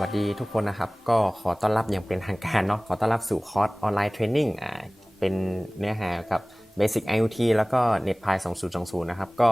วัสดีทุกคนนะครับ ก็ขอต้อนรับอย่างเป็นทางการเนาะขอต้อนรับสู่คอร์สออนไลน์เทรนนิ่งอ่าเป็นเนื้อหากับ Basic IoT แล้วก็ NetPi 2020 นะครับ ก็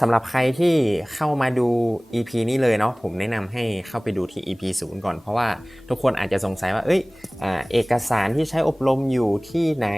สำหรับใครที่เข้ามาดู EP นี้เลยเนาะผมแนะนำให้เข้าไปดูที่ EP 0 ก่อน เพราะว่าทุกคนอาจจะสงสัยว่า เอ้ยอเอกสารที่ใช้อบรมอยู่ที่ไหน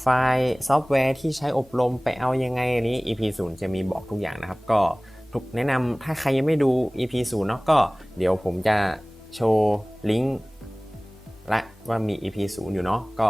ไฟล์ซอฟต์แวร์ที่ใช้อบรมไปเอายังไงอันนี้ EP 0 จะมีบอกทุกอย่างนะครับ ก็ทุกแนะนำถ้าใครยังไม่ดู EP 0 เนาะก็เดี๋ยวผมจะ โชว์ลิงก์และว่ามี EP 0 อยู่เนาะก็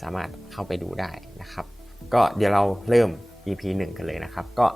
สามารถเข้าไปดูได้นะครับ ก็เดี๋ยวเราเริ่ม EP 1 กันเลยนะครับ ก็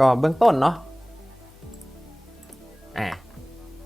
ก็เบื้องต้นเนาะอ่า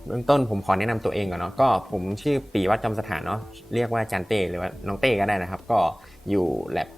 เบื้องต้นผมขอแนะนำตัวเองก่อนเนาะก็ผมชื่อปีวัดจำสถานเนาะเรียกว่าจันเต้หรือว่าน้องเต้ก็ได้นะครับ ก็อยู่ lab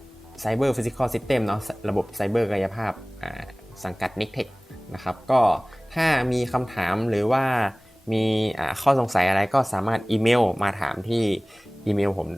Cyber Physical System เนาะระบบไซเบอร์กายภาพสังกัด n i c t e c h นะครับ ก็ถ้ามีคำถามหรือว่า มีข้อสงสัยอะไรก็สามารถอีเมลมาถามที่อีเมลผม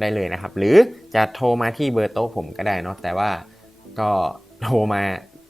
ได้เลยนะครับ หรือจะโทรมาที่เบอร์โต๊ะผมก็ได้เนาะแต่ว่าก็โทรมา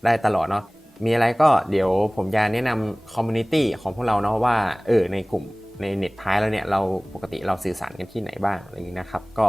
ได้ตลอดเนาะมีอะไรก็เดี๋ยวผมจะแนะนำคอมมูนิตี้ของพวกเราเนาะว่าเออในกลุ่มในเน็ตพายแล้วเนี่ยเราปกติเราสื่อสารกันที่ไหนบ้างอะไรอย่างนี้นะครับ ก็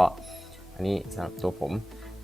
อันนี้สำหรับตัวผม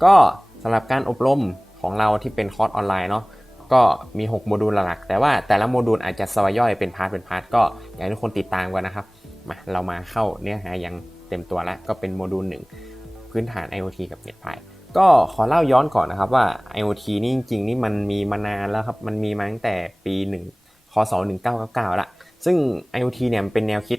ก็สำหรับการอบรมของเราที่เป็นคอร์สออนไลน์เนาะ ก็มี 6 โมดูลหลัก แต่ว่าแต่ละโมดูลอาจจะสวย่อยเป็นพาร์ทเป็นพาร์ทก็อยากให้ทุกคนติดตามกันนะครับมาเรามาเข้าเนื้อหาอย่างเต็มตัวแล้วก็เป็นโมดูล 1 พื้นฐาน IoT กับ NetPi ก็ขอเล่าย้อนก่อนนะครับว่า IoT นี่จริงๆนี่มันมีมานานแล้วครับ มันมีมาตั้งแต่ปี1คศ1999ละซึ่ง IoT เนี่ยเป็นแนวคิด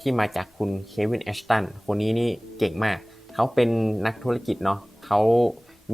ที่มาจากคุณเควินแอชตันคนนี้นี่เก่งมาก เขาเป็นนักธุรกิจเนาะเขา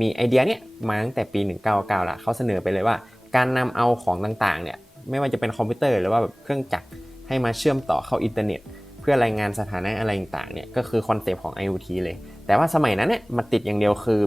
มีไอเดียเนี้ยมาตั้งแต่ปี1999ละเขาเสนอไปเลยว่า การนำเอาของต่างๆเนี่ยไม่ว่าจะเป็นคอมพิวเตอร์หรือว่าแบบเครื่องจักรให้มาเชื่อมต่อเข้าอินเทอร์เน็ต เพื่อรายงานสถานะอะไรต่างๆเนี่ยก็คือคอนเซปต์ของ IoT เลย แต่ว่าสมัยนั้นเนี่ยมันติดอย่างเดียวคือ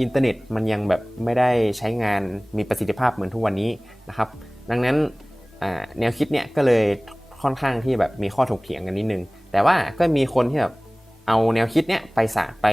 อินเทอร์เน็ตมันยังแบบไม่ได้ใช้งานมีประสิทธิภาพเหมือนทุกวันนี้นะครับ ดังนั้นแนวคิดเนี่ยก็เลยค่อนข้างที่แบบมีข้อถกเถียงกันนิดนึง แต่ว่าก็มีคนที่แบบเอาแนวคิดเนี่ยไปสะไป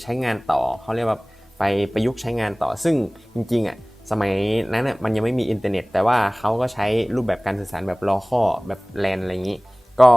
ใช้งานต่อเขาเรียกว่าไปประยุกต์ใช้งานต่อซึ่งจริงๆอะ สมัยนั้นน่ยมันยังไม่มีอินเทอร์เน็ต แต่ว่าเขาก็ใช้รูปแบบการสื่อสารแบบรอข้อแบบแลนอะไรอย่างนี้ ก็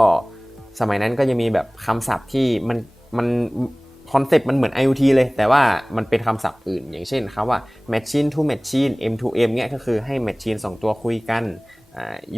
สมัยนั้นก็จะมีแบบคำศัพท์ที่มันมันคอนเซปต์มันเหมือน IoT เลย แต่ว่ามันเป็นคำศัพท์อื่น อย่างเช่นคำว่า machine to machine M to M เนี่ยก็คือให้ machine 2 ตัวคุยกัน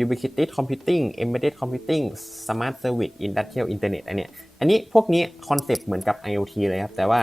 ubiquitous computing embedded computing smart service industrial internet อันเนี้ยอันนี้พวกนี้คอนเซปต์เหมือนกับ IoT เลยครับ แต่ว่า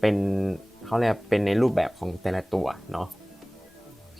เป็นเขาเรียกเป็นในรูปแบบของแต่ละตัวเนาะ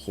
เค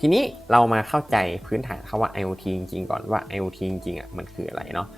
ทีนี้เรามาเข้าใจพื้นฐานคาว่า IoT จริงๆก่อนว่า IoT จริงๆอะมันคืออะไรเนาะ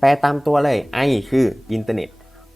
แปลตามตัวเลย I คืออินเทอร์เน็ต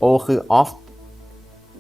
O คือ off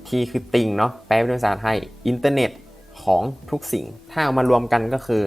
T คือติงเนาะแปลเป็นภาษาไทยอินเทอร์เน็ตของทุกสิ่ง ถ้าเอามารวมกันก็คือ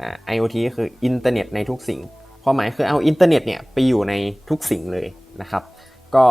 อ่า IoT ก็คืออินเทอร์เน็ตในทุกสิ่งความหมายคือเอาอินเทอร์เน็ตเนี่ยไปอยู่ในทุกสิ่งเลยนะครับ ก็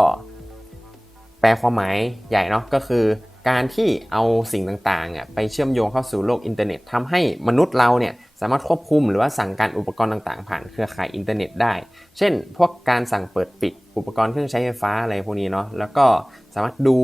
แปลความหมายใหญ่เนาะก็คือ การที่เอาสิ่งต่างๆไปเชื่อมโยงเข้าสู่โลกอินเทอร์เน็ตทำให้มนุษย์เราเนี่ยสามารถควบคุมหรือว่าสั่งการอุปกรณ์ต่างๆ ผ่านเครือข่ายอินเทอร์เน็ตได้ เช่น พวกการสั่งเปิดปิดอุปกรณ์เครื่องใช้ไฟฟ้าอะไรพวกนี้เนาะ แล้วก็สามารถดู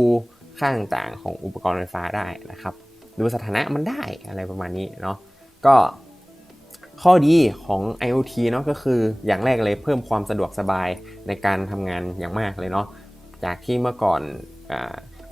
ค่าต่างๆของอุปกรณ์ไฟฟ้าได้นะครับ ดูสถานะมันได้อะไรประมาณนี้เนาะ ก็ข้อดีของ IoT เนาะก็คืออย่างแรกเลยเพิ่มความสะดวกสบายในการทำงานอย่างมากเลยเนาะ จากที่เมื่อก่อนอ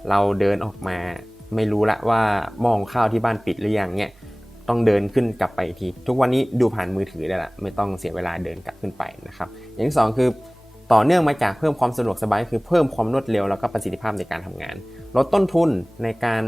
เราเดินออกมา ไม่รู้ละว่ามองข้าวที่บ้านปิดหรือยังเนี่ยต้องเดินขึ้นกลับไปที ทุกวันนี้ดูผ่านมือถือได้ละไม่ต้องเสียเวลาเดินกลับขึ้นไปนะครับ อย่างที่สองคือต่อเนื่องมาจากเพิ่มความสะดวกสบายคือเพิ่มความรวดเร็วแล้วก็ประสิทธิภาพในการทำงาน ลดต้นทุนในการ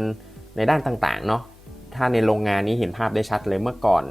ในด้านต่างๆเนาะถ้าในโรงงานนี้เห็นภาพได้ชัดเลยเมื่อก่อน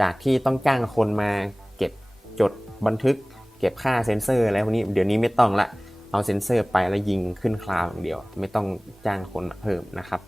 จากที่ต้องจ้างคนมาเก็บจดบันทึก เก็บค่าเซ็นเซอร์อะไรพวกนี้เดี๋ยวนี้ไม่ต้องละ เอาเซ็นเซอร์ไปแล้วยิงขึ้นคลาวอย่างเดียว ไม่ต้องจ้างคนเพิ่มนะครับ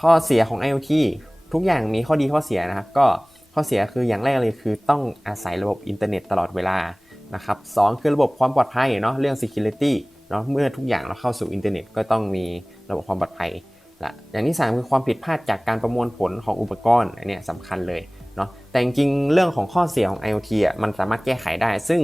ข้อเสียของ IoT ทุกอย่างมีข้อดีข้อเสียนะครับ ก็ข้อเสียคืออย่างแรกเลยคือต้องอาศัยระบบอินเทอร์เน็ตตลอดเวลานะครับสคือระบบความปลอดภัยเนาะเรื่อง security เนาะเมื่อทุกอย่างเราเข้าสู่อินเทอร์เน็ตก็ต้องมีระบบความปลอดภัยละอย่างที่ 3 คือความผิดพลาดจากการประมวลผลของอุปกรณ์อันนี้สำคัญเลยเนาะแต่จริงเรื่องของข้อเสียของ IoT อะมันสามารถแก้ไขได้ ซึ่ง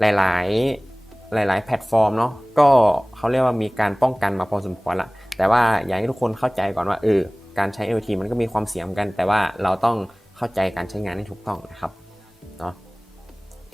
หลาย หลาย ๆ แพลตฟอร์มเนาะก็เขาเรียกว่ามีการป้องกันมาพอสมควรละแต่ว่าอยากให้ทุกคนเข้าใจก่อนว่าเออการใช้ IoT มันก็มีความเสี่ยงกัน แต่ว่าเราต้องเข้าใจการใช้งานให้ถูกต้องนะครับเนาะ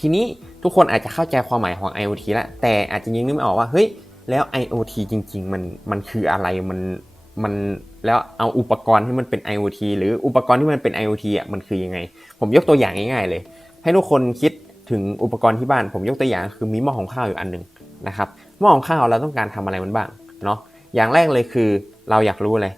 ทีนี้ทุกคนอาจจะเข้าใจความหมายของ IoT แล้วแต่อาจจะยังนึกไม่ออกว่าเฮ้ยแล้ว IoT จริง ๆ มันมันคืออะไรมันมันแล้วเอาอุปกรณ์ที่มันเป็น IoT หรืออุปกรณ์ที่มันเป็น IoT อะมันคือยังไง ผมยกตัวอย่างง่ายๆเลย ให้ทุกคนคิด ถึงอุปกรณ์ที่บ้านผมยกตัวอย่างคือมีหม้อของข้าวอยู่อันหนึ่งนะครับหม้อของข้าวเราต้องการทำอะไรมันบ้างเนาะอย่างแรกเลยคือเราอยากรู้เลย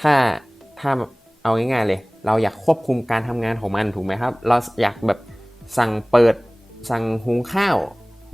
ถ้าถ้าเอาง่ายๆเลย เราอยากควบคุมการทำงานของมันถูกไหมครับ เราอยากแบบสั่งเปิดสั่งหุงข้าว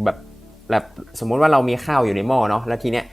แบบแบบสมมุติว่าเรามีข้าวอยู่ในหม้อเนาะแล้วทีเนี้ย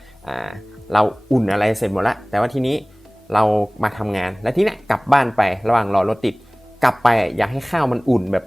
เราอุ่นอะไรเสร็จหมดละแต่ว่าทีนี้เรามาทำงานแล้วทีเนี้ยกลับบ้านไประหว่างรอรถติด กลับไปอยากให้ข้าวมันอุ่นแบบ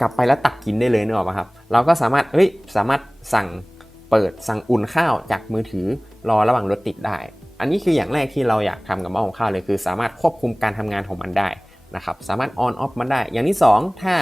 กลับไปแล้วตักกินได้เลยนึกออกปะครับ เราก็สามารถเฮ้ยสามารถสั่งเปิดสั่งอุ่นข้าวจากมือถือรอระหว่างรถติดได้ อันนี้คืออย่างแรกที่เราอยากทำกับหม้อของข้าวเลยคือ สามารถควบคุมการทำงานของมันได้นะครับสามารถออนออฟมันได้ อย่างที่ 2 ถ้า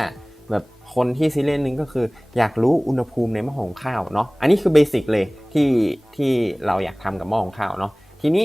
แบบคนที่ซีเรียสนึงก็คือ อยากรู้อุณหภูมิในหม้อของข้าวเนาะ อันนี้คือเบสิกเลยที่ที่เราอยากทำกับหม้อของข้าวเนาะ ทีนี้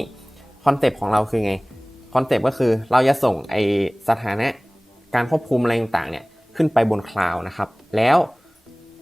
คอนเซปต์ของเราคือไง คอนเซปต์ก็คือเราจะส่งไอสถานะการควบคุมอะไรต่างๆเนี่ย ขึ้นไปบนคลาวนะครับ แล้ว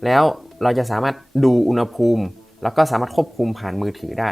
แล้วเราจะสามารถดูอุณหภูมิ แล้วก็สามารถควบคุมผ่านมือถือได้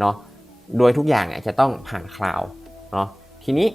เนาะโดยทุกอย่างเนี่ยจะต้องผ่านคลาวเนาะทีนี้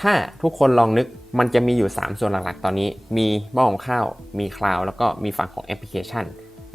ถ้าทุกคนลองนึกมันจะมีอยู่ 3 ส่วนหลักๆ ตอนนี้ มีหม้อของข้าว มีคลาวแล้วก็มีฝั่งของแอปพลิเคชัน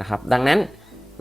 นะครับดังนั้น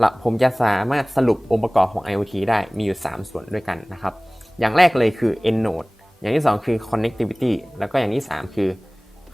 ละผมจะสามารถสรุปองค์ประกอบของ IoT ได้มีอยู่ 3 ส่วนด้วยกันนะครับ อย่างแรกเลยคือ end node อย่างที่ 2 คือ connectivity แล้วก็อย่างที่ 3 คือ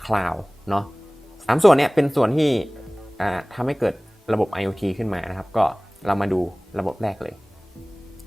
cloud เนาะสามส่วนเนี้ยเป็นส่วนที่ทำให้เกิดระบบ IoT ขึ้นมานะครับ ก็เรามาดูระบบแรกเลย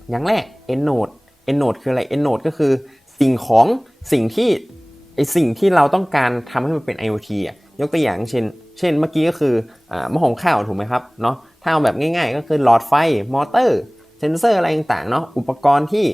อย่างแรก end node end node คืออะไร end node ก็คือสิ่งของสิ่งที่ไอสิ่งที่เราต้องการทำให้มันเป็น IoT อะยกตัวอย่างเช่น เช่นเมื่อกี้ก็คือหม้อหุงข้าวถูกไหมครับเนาะถ้าเอาแบบง่ายๆ ก็คือหลอดไฟมอเตอร์เซนเซอร์อะไรต่างๆเนาะอุปกรณ์ที่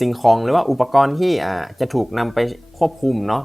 สิ่งของหรือว่าอุปกรณ์ที่จะถูกนำไปควบคุมเนาะ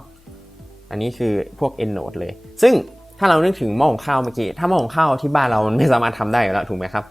อันนี้คือพวก end node เลย ซึ่งถ้าเรานึกถึงหม้อหุงข้าวเมื่อกี้ ถ้าหม้อหุงข้าวที่บ้านเรามันไม่สามารถทำได้อยู่แล้วถูกไหมครับ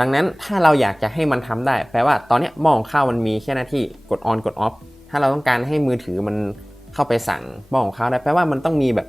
ดังนั้นถ้าเราอยากจะให้มันทำได้ แปลว่าตอนนี้หม้อของข้าวมันมีแค่หน้าที่กด on กด off ถ้าเราต้องการให้มือถือมันเข้าไปสั่งหม้อของข้าวได้ แปลว่ามันต้องมีแบบ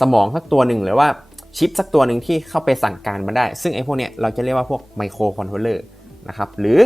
สมองสักตัวหนึ่งหรือว่าชิปสักตัวหนึ่งที่เข้าไปสั่งการมันได้ ซึ่งไอ้พวกเนี้ยเราจะเรียกว่าพวกไมโครคอนโทรลเลอร์นะครับ หรือ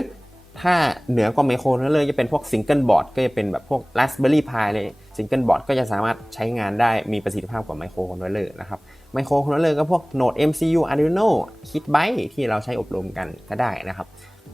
ถ้าเหนือกว่าไมโครคอนโทรลเลอร์จะเป็นพวกซิงเกิลบอร์ดก็จะเป็นแบบพวก Raspberry Pi เลย ซิงเกิลบอร์ดก็จะสามารถใช้งานได้มีประสิทธิภาพกว่าไมโครคอนโทรลเลอร์นะครับไมโครคอนโทรลเลอร์ก็พวก Node MCU Arduino Kit Byte ที่เราใช้อบรมกันก็ได้นะครับ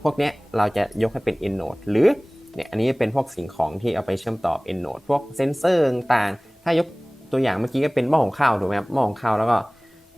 พวกนี้เราจะยกให้เป็น End Node หรือเนี่ยอันนี้เป็นพวกสิ่งของที่เอาไปเชื่อมต่อ End Node พวกเซนเซอร์ต่างๆ ถ้ายกตัวอย่างเมื่อกี้ก็เป็นหม้อของข้าวถูกไหมครับหม้อของข้าวแล้วก็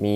มี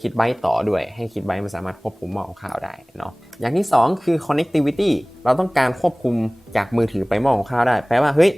คิดไบต์ต่อด้วย ให้คิดไบต์มันสามารถควบคุมหม้อของข้าวได้เนาะอย่างที่ 2 คือ connectivity เราต้องการควบคุมจากมือถือไปหม้อของข้าวได้ แปลว่าเฮ้ย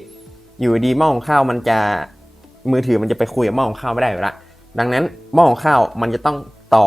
อยู่ดีหม้อของข้าวมันจะมือถือมันจะไปคุยกับหม้อของข้าวไม่ได้อยู่ละดังนั้นหม้อของข้าวมันจะต้องต่อ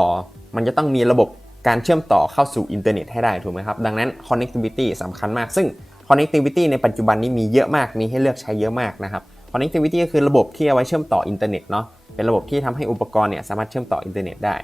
มันจะต้องมีระบบการเชื่อมต่อเข้าสู่อินเทอร์เน็ตให้ได้ถูกไหมครับ ดังนั้น connectivity สำคัญมาก ซึ่ง connectivity ในปัจจุบันนี้มีเยอะมาก มีให้เลือกใช้เยอะมากนะครับ connectivity ก็คือระบบที่เอาไว้เชื่อมต่ออินเทอร์เน็ตเนาะ เป็นระบบที่ทำให้อุปกรณ์เนี่ยสามารถเชื่อมต่ออินเทอร์เน็ตได้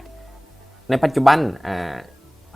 ในปัจจุบันอ่า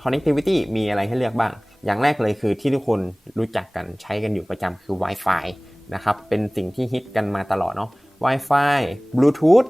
connectivity มีอะไรให้เลือกบ้าง อย่างแรกเลยคือที่ทุกคนรู้จักกันใช้กันอยู่ประจำคือ Wi-Fi นะครับ เป็นสิ่งที่ฮิตกันมาตลอดเนาะ Wi-Fi Bluetooth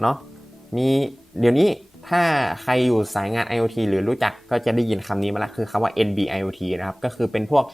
เนาะ มีเดี๋ยวนี้ถ้าใครอยู่สายงาน IoT หรือรู้จักก็จะได้ยินคำนี้มาละคือคำว่า NB IoT นะครับ ก็คือเป็นพวก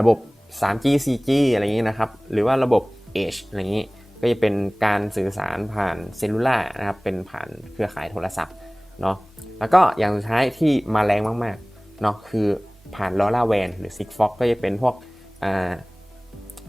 ระบบ 3G 4G อะไรอย่างนี้นะครับ หรือว่าระบบ Edge อะไรอย่างนี้ ก็จะเป็นการสื่อสารผ่านเซลลูล่านะครับ เป็นผ่านเครือข่ายโทรศัพท์เนาะ แล้วก็อย่างสุดท้ายที่มาแรงมากๆเนาะคือผ่าน LoRa WAN หรือ Sigfox ก็จะเป็นพวก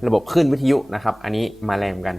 ระบบคลื่นวิทยุนะครับ อันนี้มาแรงเหมือนกัน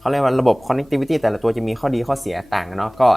เขาเรียกว่าระบบ connectivity แต่ละตัวจะมีข้อดีข้อเสียต่างกันเนาะ ก็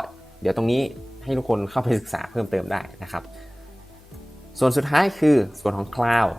เดี๋ยวตรงนี้ให้ทุกคนเข้าไปศึกษาเพิ่มเติมได้นะครับ ส่วนสุดท้ายคือส่วนของ cloud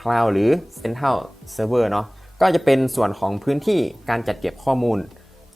cloud หรือ central server เนาะ ก็จะเป็นส่วนของพื้นที่การจัดเก็บข้อมูล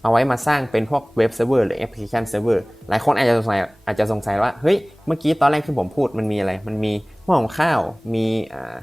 เอาไว้มาสร้างเป็นพวกเว็บเซิร์ฟเวอร์หรือแอปพลิเคชันเซิร์ฟเวอร์ หลายคนอาจจะสงสัยอาจจะสงสัยว่า เฮ้ย เมื่อกี้ตอนแรกที่ผมพูดมันมีอะไร มันมีหม้อของข้าว มี อ่า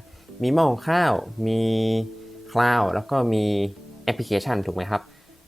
มีหม้อของข้าว มี คลาวแล้วก็มีแอปพลิเคชันถูกไหมครับ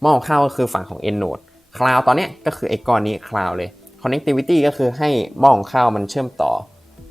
มอของข้าก็คือฝั่งของ End Node Cloud ตอนนี้ก็คือไอ้ก้อนนี้ Cloud เลย Connectivity ก็คือให้มอของข้ามันเชื่อมต่อ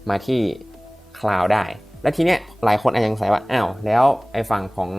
มาที่ Cloud ได้ แล้วทีเนี้ยหลายคนอาจจะสงสัยว่าอ้าวแล้วไอ้ฝั่งของ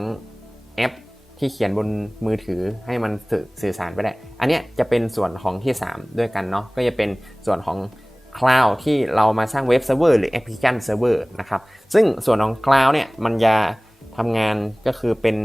แอปที่เขียนบนมือถือให้มันสื่อสื่อสารไปได้ อันเนี้ยจะเป็นส่วนของที่ 3 ด้วยกันเนาะ ก็จะเป็นส่วนของ Cloud ที่เรามาสร้างเว็บเซิร์ฟเวอร์หรือแอปพลิเคชันเซิร์ฟเวอร์นะครับ ซึ่งส่วนของ Cloud เนี่ยมันจะ ทำงานก็คือเป็น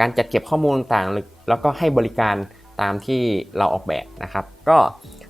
การจัดเก็บข้อมูลต่างๆ แล้วก็ให้บริการตามที่เราออกแบบนะครับ ก็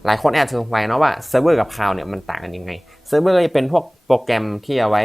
หลายคนอาจจะสงสัยเนาะว่าเซิร์ฟเวอร์กับ Cloud เนี่ยมันต่างกันยังไง เซิร์ฟเวอร์ก็จะเป็นพวกโปรแกรมที่เอาไว้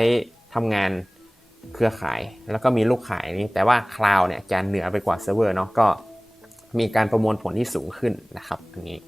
ทำงานเครือข่าย แล้วก็มีลูกขายนี้แต่ว่า Cloud เนี่ยจะเหนือไปกว่าเซิร์ฟเวอร์เนาะก็มีการประมวลผลที่สูงขึ้นนะครับอันนี้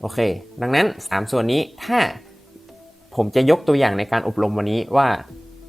โอเค ดังนั้น 3 ส่วนนี้ถ้าผมจะยกตัวอย่างในการอบรมวันนี้ว่า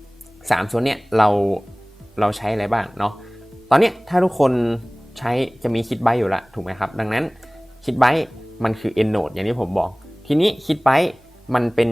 3 ส่วนเนี้ยเรา เราใช้อะไรบ้างเนาะตอนนี้ถ้าทุกคนใช้จะมีคิดไบอยู่ละถูกไหมครับ ดังนั้นคิดไบมันคือ EndNote อย่างที่ผมบอก ทีนี้คิดไบมันเป็น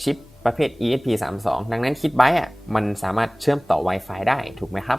ชิปประเภท ESP32 ดังนั้นคิดไบอะมันสามารถเชื่อมต่อ Wi-Fi ได้ถูกไหมครับ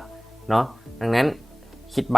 เนาะดังนั้นคิดไบ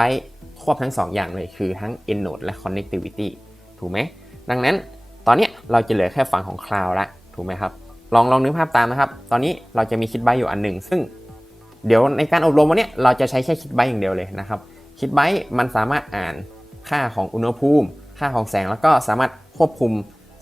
ควบทั้ง 2 อย่างเลยคือทั้ง EndNote และ Connectivity ถูกไหมดังนั้นตอนนี้เราจะเหลือแค่ฝั่งของคลาวละถูกไหมครับลองลองนึกภาพตามนะครับ ตอนนี้เราจะมีคิดไบอยู่อันหนึ่ง ซึ่ง เดี๋ยวในการอบรมวันนี้เราจะใช้แค่คิดไบอย่างเดียวเลยนะครับคิดไบมันสามารถอ่านค่าของอุณหภูมิ ค่าของแสงแล้วก็สามารถควบคุม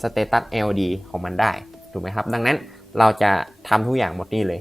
สเตตัส LD ของมันได้ถูกไหมครับ ดังนั้นเราจะทำทุกอย่างหมดนี่เลย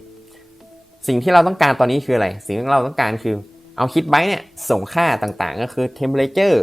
สิ่งที่เราต้องการตอนนี้คืออะไร สิ่งที่เราต้องการคือเอาคิดไบเนี่ยส่งค่าต่างๆ ก็คือ temperature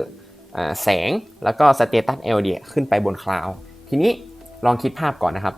แสงแล้วก็สเตตัส LD ขึ้นไปบนคลาวด์ทีนี้ลองคิดภาพก่อนนะครับ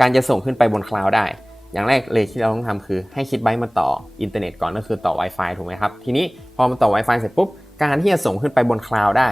การจะส่งขึ้นไปบนคลาวด์ได้ อย่างแรกเลยที่เราต้องทำคือให้คิดไบต์มาต่ออินเทอร์เน็ตก่อนก็คือต่อ Wi-Fi ถูกไหมครับ ทีนี้พอมันต่อ Wi-Fi เสร็จปุ๊บ การที่จะส่งขึ้นไปบนคลาวด์ได้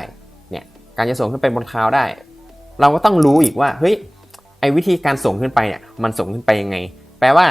เนี่ยการจะส่งขึ้นไปบนคลาวด์ได้ เราก็ต้องรู้อีกว่าเฮ้ยไอ้วิธีการส่งขึ้นไปเนี่ยมันส่งขึ้นไปยังไง แปลว่า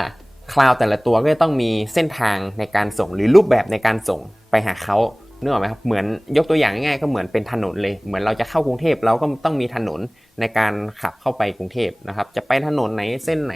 คลาวด์แต่ละตัวก็จะต้องมีเส้นทางในการส่งหรือรูปแบบในการส่งไปหาเขานึกออกไหมครับเหมือนยกตัวอย่างง่ายๆก็เหมือนเป็นถนนเลย เหมือนเราจะเข้ากรุงเทพเราก็ต้องมีถนนในการขับเข้าไปกรุงเทพนะครับ จะไปถนนไหนเส้นไหน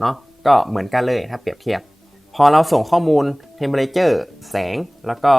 เนาะ ก็เหมือนกันเลยถ้าเปรียบเทียบ พอเราส่งข้อมูล temperature แสง แล้วก็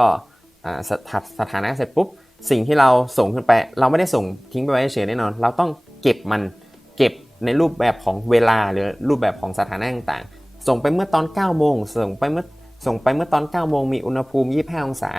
สถาสถานะเสร็จปุ๊บ สิ่งที่เราส่งขึ้นไป เราไม่ได้ส่งทิ้งไปไว้เฉยแน่นอน เราต้องเก็บมันเก็บในรูปแบบของเวลาหรือรูปแบบของสถานะต่างๆ ส่งไปเมื่อตอน9โมงส่งไปเมื่อส่งไปเมื่อตอน9โมงมีอุณหภูมิ 25 องศา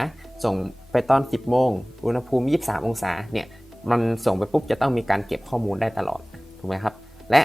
ส่งไปตอน 10 โมง อุณหภูมิ 23 องศา เนี่ย มันส่งไปปุ๊บจะต้องมีการเก็บข้อมูลได้ตลอด ถูกไหมครับ และ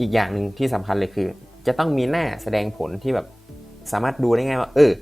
อีกอย่างหนึ่งที่สำคัญเลยคือ จะต้องมีหน้าแสดงผลที่แบบสามารถดูได้ง่ายว่าเออ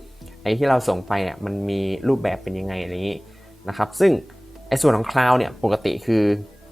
ไอที่เราส่งไปอะมันมีรูปแบบเป็นยังไงอะไรอย่างนี้นะครับซึ่งไอส่วนของคลาวด์เนี่ยปกติคือ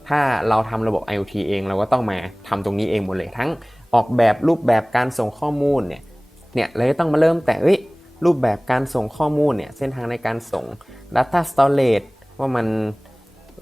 ถ้าเราทำระบบ IoT เองเราก็ต้องมาทำตรงนี้เองหมดเลยทั้งออกแบบรูปแบบการส่งข้อมูลเนี่ยเนี่ยเลยต้องมาเริ่มแต่เอ้ยรูปแบบการส่งข้อมูลเนี่ยเส้นทางในการส่ง Data Storage ว่ามัน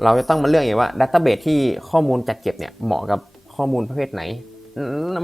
เราจะต้องมาเลือกเองว่า Database ที่ข้อมูลจัดเก็บเนี่ยเหมาะกับข้อมูลประเภทไหน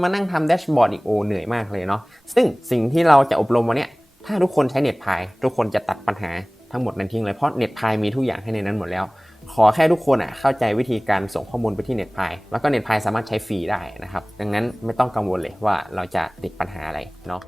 มานั่งทำแดชบอร์ดอีกโอเหนื่อยมากเลยเนาะซึ่งสิ่งที่เราจะอบรมวันนี้ถ้าทุกคนใช้เน็ตพายทุกคนจะตัดปัญหาทั้งหมดนั้นทิ้งเลยเพราะเน็ตพายมีทุกอย่างให้ในนั้นหมดแล้ว ขอแค่ทุกคนอะเข้าใจวิธีการส่งข้อมูลไปที่เน็ตพายแล้วก็เน็ตพายสามารถใช้ฟรีได้นะครับ ดังนั้นไม่ต้องกังวลเลยว่าเราจะติดปัญหาอะไรเนาะ